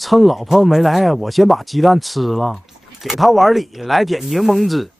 趁老婆没来，我先把鸡蛋吃了，给她碗里来点柠檬汁，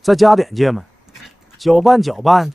再加点芥末，搅拌搅拌。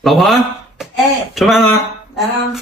老婆，哎，吃饭了。来了。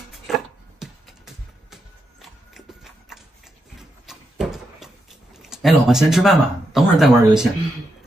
哎，老婆，先吃饭吧，等会儿再玩游戏。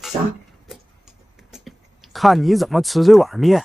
行，看你怎么吃这碗面，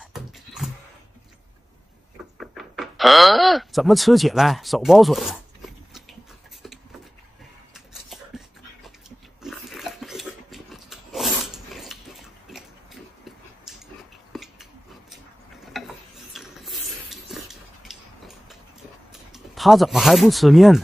怎么吃起来手包水。他怎么还不吃面呢？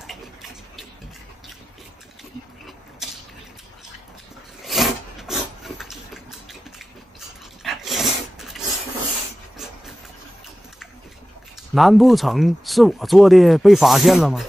难不成是我做的被发现了吗？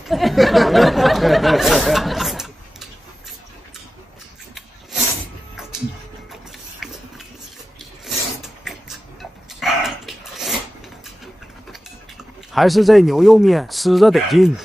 还是这牛肉面吃着得劲。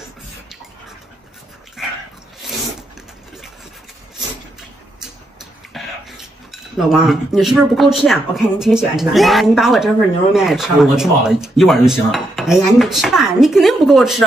老王，你是不是不够吃呀？我看你挺喜欢吃的。来，你把我这份牛肉面也吃了。我吃饱了，一碗就行。哎呀，你吃吧，你肯定不够吃。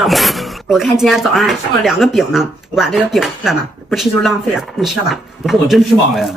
我看今天早上还剩了两个饼呢，我把这个饼吃了吧，不吃就浪费了。你吃了吧。不是，我真吃饱了呀。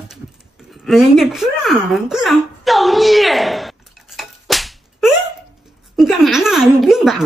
哎呀，你吃啊，快点。造孽！嗯，你干嘛呢？有病吧？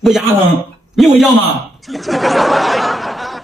我牙疼，你有药吗？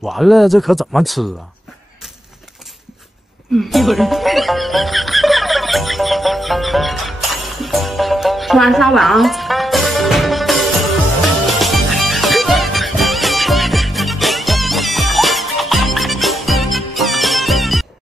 完了，这可怎么吃啊？嗯，一个人。吃完刷碗啊。